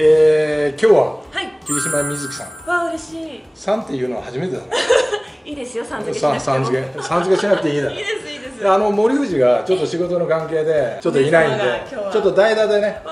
えー、今日ははい。霧島瑞希さん。わあ嬉しい。さんっていうのは初めてだね いいですよさん付けしなくても。ささん付け。さん付けしなくていいだろいいですいいです。あの森藤がちょっと仕事の関係でちょっといないんでちょっと代打でね、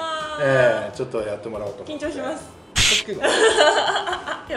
えー、ちょっとやってもらおうと緊張します。す よ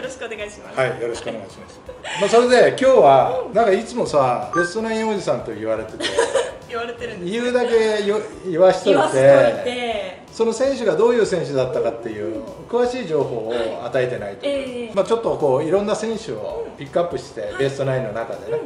ろしくお願いします。はいよろしくお願いします。まあそれで今日はなんかいつもさベストナインおじさんと言われてて言われてるんです言うだけよ言わしといてて。その選手がどういう選手だったかっていう詳しい情報を与えてないという、ええまあ、ちょっとこういろんな選手をピックアップして、ベストナインの中でね、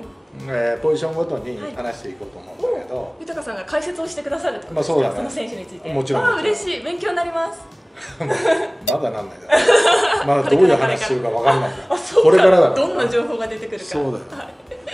えーポジションごとに話していこうと思うんだけど、豊さんが解説をしてくださるってことですか、まあそうだね。その選手について。もちろんわあ嬉しい。勉強になります。まだなんないだろまだどういう話するか分かんない。あそうこれからだから。どんな情報が出てくるか。そうだよ。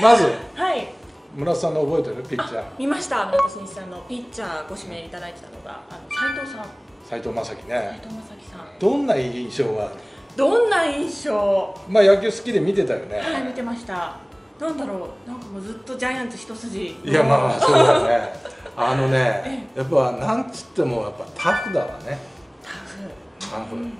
まずはい村瀬さんの覚えてる？ピッチャー。見ました。村田真一さんのピッチャーご指名いただいてたのがあの斉藤さん。斉藤正樹斉ね藤正樹さん。どんな印象がどんな印象？まあ野球好きで見てたよね、はい見てました。なんだろう。なんかもうずっとジャイアンツ一筋。いやまあまあそうだよね。あのねやっぱなんつってもやっぱタフだわね。タフ。タフ。うん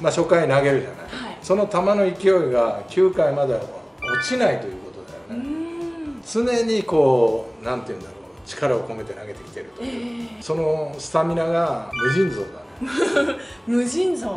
まあ初回投げるじゃない、はい。その球の勢いが9回までは落ちないということだうよね、ん常にこうなんて言うんだろう力を込めて投げてきてるとええ。そのスタミナが無尽蔵だね、無尽蔵、う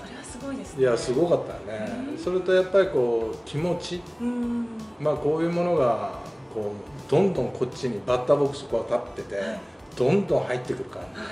それはすごいですん、ね。いやすごかったよね、うん。それとやっぱりこう気持ち。うん。まあこういうものがこうどんどんこっちにバッターボックスこう立ってて、はい。どんどん入ってくる感じ。はい。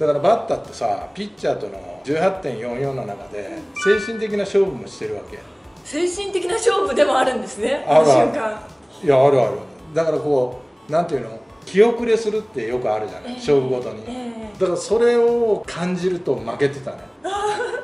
だからバッターってさピッチャーとの18.44の中で精神的な勝負もしてるわけ。精神的な勝負でもあるんですねあの瞬間いやあるある。だからこうなんていうの気遅れするってよくあるじゃない、ええ。勝負ごとに、えだからそれを感じると負けてたね。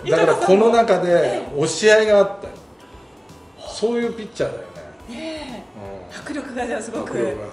え だからこの中でえ押し合いがあった。よそういうピッチャーだよね、ええ。うん。迫力がじゃあすごく迫力が。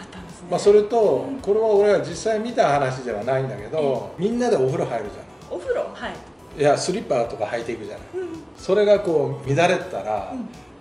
あったんですね。まあ、それとこれは俺は実際見た話ではないんだけど、みんなでお風呂入るじゃお風呂？はい。んいやスリッパとか履いていくじゃない。うん。それがこう乱れてたら、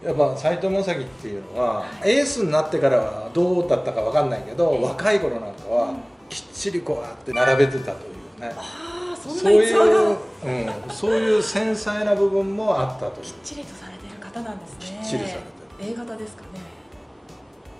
やっぱ斉藤正樹っていうのは、エースになってからはどうだったかわかんないけど、若い頃なんかはきっちりこうやって並べてたというね、ああそういう、うん、そういう繊細な部分もあったときっちりとされてる方なんですね。きっちりされて A 型ですかね。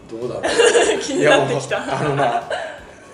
どうだろう。気になってきた。あのな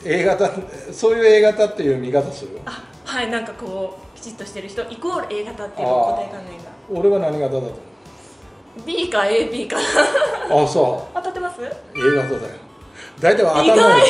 A 型そういう A 型っていう見方する？あはいなんかこうきちっとしてる人イコール A 型っていう固定観念が。俺は何型だと思 B か AB かうあそう。当たってます？A 型だよ。大体は当たんない。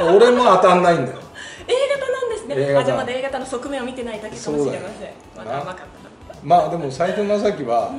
あ俺も当たんないんだよ。A 型なんですね。A 型あじゃあまだ A 型の側面を見てないだけかもしれません。まだ甘かった。まあでも斉藤正樹は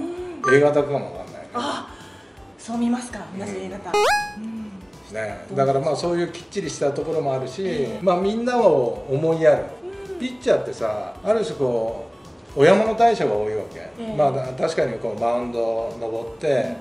A 型かもわかんないね。あそう見ますか。同じ A 型うん。ね。だからまあそういうきっちりしたところもあるし、ええまあみんなを思いやる、ピッチャーってさある種こう親物対象が多いわけ、えまあ確かにこうマウンド登って、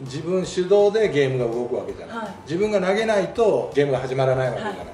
自分主導でゲームが動くわけじゃない、はい。自分が投げないとゲームが始まらないわけじゃない、はい。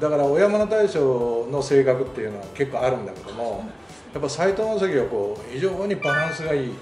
だから親物対象の性格っていうのは結構あるんだけどもやっぱ斉藤正樹はこう非常にバランスがいい。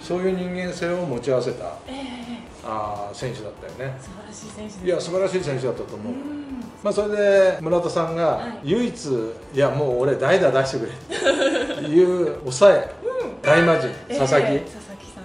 そういう人間性を持ち合わせたええあー選手だったよね。素晴らしい選手ですいや素晴らしい選手だったと思う、うん。まあ、それで村田さんがはい。唯一、い、やもう俺代打出してくれ いう抑え、大魔神佐々木、ええ佐々木さん。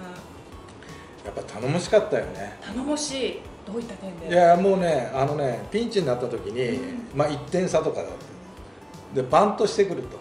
やっぱ頼もしかったよね。頼もしい。どういった点で？いやもうねあのねピンチになった時に、まあ、1点差とかだった。でバントしてくると。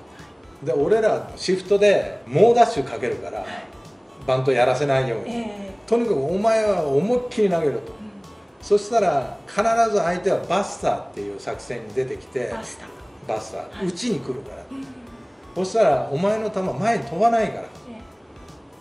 で俺らシフトで猛ダッシュかけるから、バントやらせないように、えとにかくお前は思いっきり投げると、そしたら必ず相手はバスターっていう作戦に出てきてえバスタバスター、はい。打ちに来るから、うんそしたらお前の球前に飛ばないから。え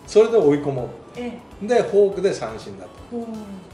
それで追い込もええ。うでフォークで三振だと。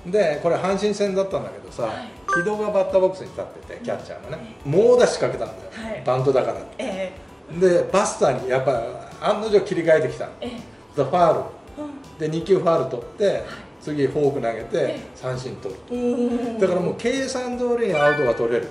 でこれ阪神戦だったんだけどさ、はい。木戸がバッターボックスに立っててキャッチャーがね、猛ダッシュかけたんだよ、はい。バントだからって。えでバスターにやっぱ案の定切り替えてきたの。えファールうん。で2球ファール取って次フォーク投げてえ三振取る。だからもう計算通りにアウトが取れる。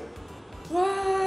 わあ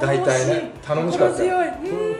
大体ね頼もしかったよ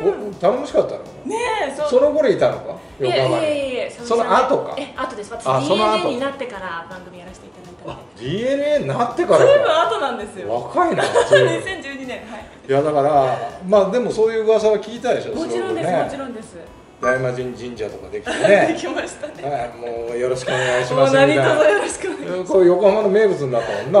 心強いうん。こ頼もしかったの？ねえそその頃いたのか？横浜に。いやいやいやその後か？え後です。私あその後 DNA になってから番組やらせていただいたあので DNA になってからずいぶんか後なんですよ。若いな 随分2012年はい。いやだからまあでもそういう噂は聞いたでしょ？もちろんです、すごくもちろんです。大魔神神社とかできて でねきましたね。はいもうよろしくお願いしもうますみたい何卒なよろしくお願いします。横浜の名物になったもんな、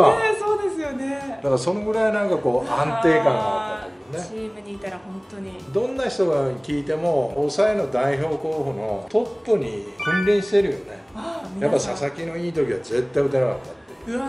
ねそうですよね。だからそのぐらいなんかこう安定感がね。チームにいたら本当に。どんな人が聞いても抑えの代表候補のトップに君臨してるよね。あやっぱ佐々々木のいい時は絶対打てなかったっていう。うわ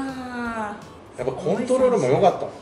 やっぱコントロールも良かったもん。ー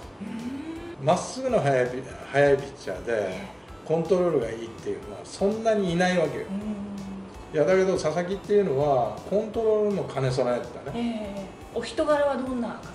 うまっすぐの速いピ速いピッチャーでコントロールがいいっていうのはそんなにいないわけよ。ん。いやだけど佐々木っていうのはコントロールも兼ね備えてたね。ええ。お人柄はどんな方でし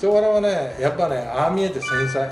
た人柄はねやっぱねああ見えて繊細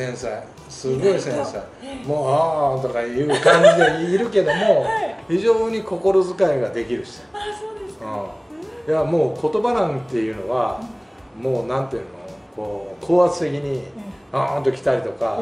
繊細すごい繊細ええもうああとかいう感じでいるけどもはい。非常に心遣いができる人。あそうですか。うん。いやもう言葉なんていうのはもうなんていうの？こう高圧的にあーんと来たりとか。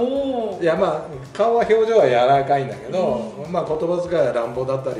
いやまあ顔は表情は柔らかいんだけど、まあ言葉遣いは乱暴だったり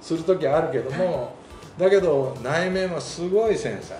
する時あるけども、だけど内面はすごい繊細、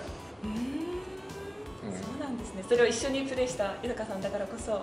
それを一緒にプレーした豊さんだからこそわ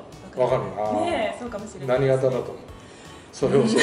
かる。なねえそうかもしれない何型だと思う？それを想像して。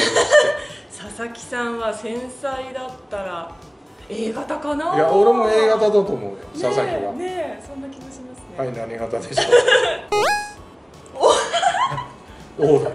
佐々木さんは繊細だったら A 型かな？いいや俺も A 型だと思うよ佐々木は、ねそんな気がしますね。はい何型でしょう？O だ。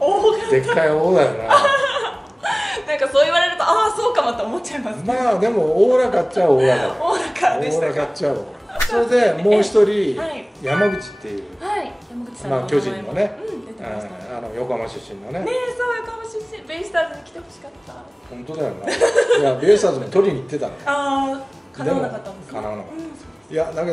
お O でっかい O だよな。なんかそう言われるとああそうかもって思っちゃいますね。まあでもおおらかっちゃおおらかだおおらかでしおおたかっちゃおうそれでもう一人、はい。山口っていうはい。山口さんまあ巨人のね。うんあの横浜出身のね。ねえそう横浜出身。ベイスターズに来てほしかった。本当だよな。いやベイスターズに取りに行ってたんだよ。ああ叶わなかったんですね。叶わなかった。うんいやだけ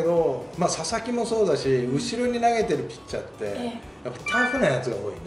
ど、まあ、佐々木もそうだし後ろに投げてるピッチャーって、え。やっぱタフなやつが多いね、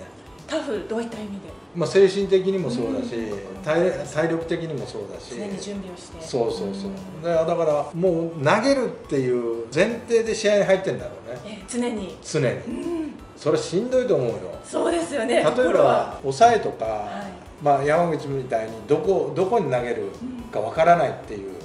タフどういった意味で？まあ、精神的にもそうだし、うん。体体力的にもそうだし。常に準備をして。そうそうそう、ん。だからもう投げるっていう前提で試合に入ってんだろうね。え常に。常に。うん。それしんどいと思うよ。そうですよね例えば抑えとか、はい。まあ、山口みたいにどこどこに投げるかわからないっていう。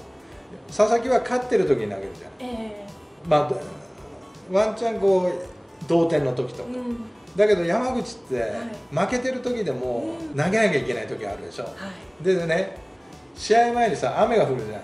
佐々木は勝ってる時に投げるじゃん。えまあどワンチャンこう同点の時とかだけど山口ってい。負けてる時でもうん。投げなきゃいけない時あるでしょ。はい。でね試合前にさ雨が降るじゃん。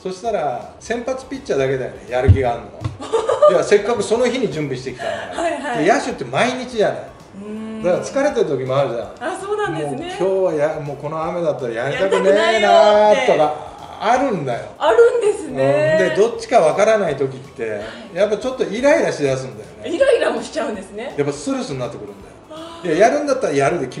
そしたら先発ピッチャーだけだよねやる気があるの。いやせっかくその日に準備してきたんだからはい。野手って毎日じゃない。うん。だから疲れてる時もあるじゃん。あそうなんですね。もう今日はやもうこの雨だったらやりたくねえなーとかあるんだよ、あるんですうん。ねでどっちかわからない時ってやっぱちょっとイライラしだすんだよね。イライラもしちゃうんですね。やっぱストレスになってくるんだよ。いややるんだったらやるで決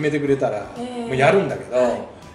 めてくれたら、ええ。もうやるんだけど、、は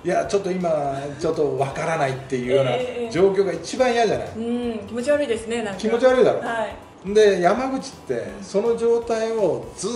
い。やちょっと今ちょっとわからないっていうようなええ状況が一番嫌じゃない、うん気持ち悪いですねなんか。気持ち悪いだろ。はい。で山口ってその状態をずーっ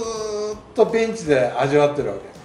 とベンチで味わってるわけ。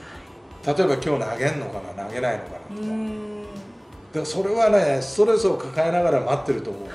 例えば今日投げんのかな投げないのかなとか、うんでそれはねストレスを抱えながら待ってると思う。はい。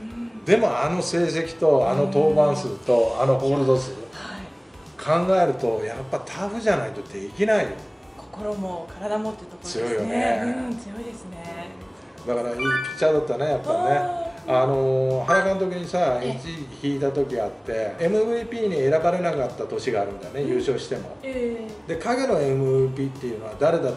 うん。でもあの成績とあの登板数とあのホールド数はい。考えるとやっぱタフじゃないとできないよ。心も体もってところですね。強いよね。うん強いですね。だからいいピッチャーだったねやっぱりねあの原監督にさえ1位引いた時あって MVP に選ばれなかった年があるんだよね、優勝しても。えで影の MVP っていうのは誰だっ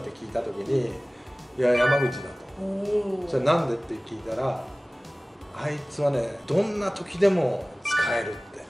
て聞いた時にいや山口だとそれなんでって聞いたらあいつはねどんな時でも使えるって、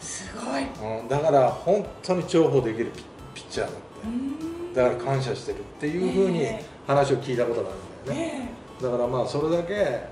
すごい。うん、だから本当に重宝できるピピッチャーだって。うん。だから感謝してるっていうふうにえ話を聞いたことがあるんだよね、ねだからまあそれだけや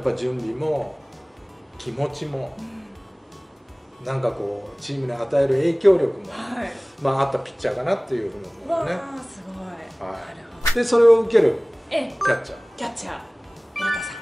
っぱ準備も気持ちもえうん。なんかこうチームに与える影響力も、はい。まあ、あったピッチャーかなっていうふうに思うよね。すごい。はい。でそれを受けるええ。キャッチャー。キャッチャー。古田さ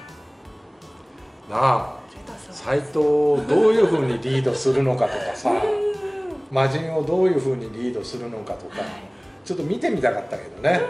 ん。なあ斎藤をどういうふうにリードするのかとかさ。うん。魔人をどういうふうにリードするのかとか。はい。ちょっと見てみたかったけどね。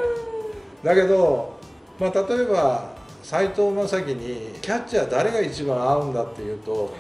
だけど、まあ、例えば斎藤正樹にキャッチャー誰が一番合うんだっていうと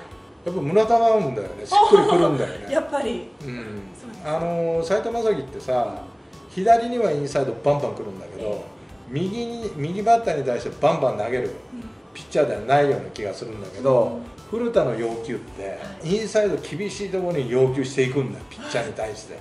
やっぱ胸玉合うんだよね。しっくりくるんだよね。やっぱり。うん。あの斎藤正樹ってさ左にはインサイドバンバン来るんだけど、ええ右に右バッターに対してバンバン投げるピッチャーではないような気がするんだけど、古田の要求ってインサイド厳しいところに要求していくんだよピッチャーに対して、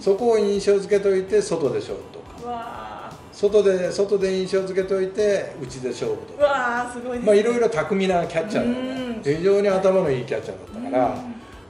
そこを印象付けといて外で勝負とか。外で外で印象付けといて内で勝負とか。すごい、まあいろいろ巧みなキャッチャーだよね非常に頭のいいキャッチャーだったから、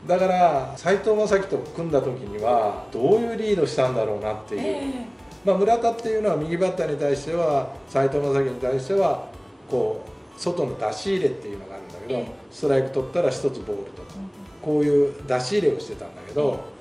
だから斎藤正樹と組んだ時にはどういうリードしたんだろうなっていう、えー、まあ、村田っていうのは右バッターに対しては斎藤正樹に対してはこう外の出し入れっていうのがあるんだけど、えー、ストライク取ったら1つボールとか、こういう出し入れをしてたんだけど。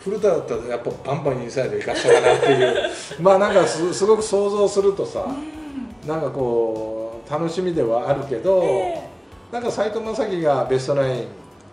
古田だったらやっぱバンバンインサイド行かしたかなっていう。まあなんかすごく想像するとさ、うん、なんかこう楽しみではあるけど、えー、なんか斎藤正樹がベストナイン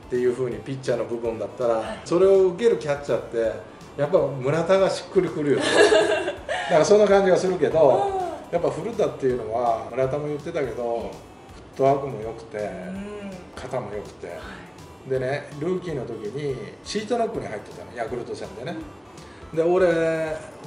っていうふうにピッチャーの部分だったらそれを受けるキャッチャーってやっぱ村田がしっくりくるよね。だからそんな感じがするけどやっぱ古田っていうのは村田も言ってたけどフットワークも良くて肩も良くて。でねルーキーの時にシートノックに入ってたのヤクルト戦でね。で俺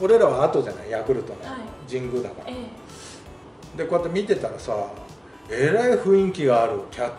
俺らは後じゃないヤクルトの神宮だから、でこうやって見てたらさえらい雰囲気があるキャッ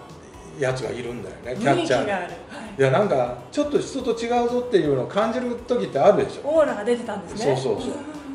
やつがいるんだよねキャッチャー、はい、いやなんかちょっと人と違うぞっていうのを感じる時ってあるでしょ。オーラが出てたんですね。そうそうそう。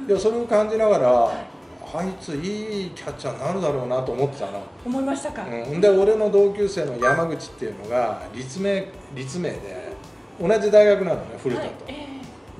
いやそれを感じながら、はい、あいついいキャッチャーになるだろうなと思ってたの思いましたか、うん、で俺の同級生の山口っていうのが立命立命で同じ大学なのね古田と、はい。え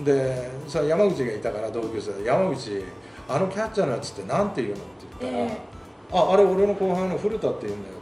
ー、でそ山口がいたから同級生で山口あのキャッチャーのやつって何て言うのって言ったら、えー、ああれ俺の後輩の古田って言うんだよ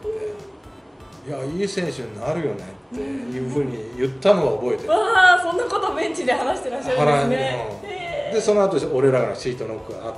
いやいい選手になるよねっていうふうに言ったのは覚えてる、わあそんなことベンチで話してらっしゃるんですね、うん、でその後俺らがシートノックがあっ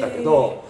たけど、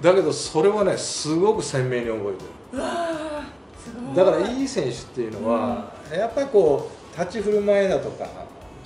えー、だけどそれはねすごく鮮明に覚えてる。だからいい選手っていうのは、うん、やっぱりこう立ち振る舞いだとか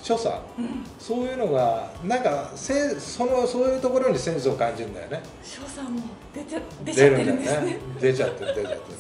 所作、うん、そういうのがなんかせそのそういうところにセンスを感じるんだよね。所作も出ちゃ出ちゃってるんですね。出ちゃってる出ちゃってる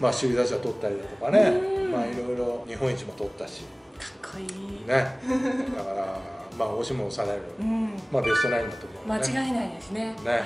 まあ首位打者取ったりだとかね。まあいろいろ日本一も取ったし。かっこいい。ね。だからまあ押しも押される、うん、まあベストナインだと思う、ね、間違いないですね。ね、はい、はい、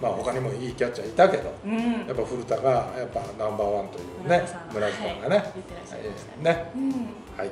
まあ他にもいいキャッチャーいたけど、うん、やっぱ古田がやっぱナンバーワンというね村木さんがね、はい、ね、うん、はい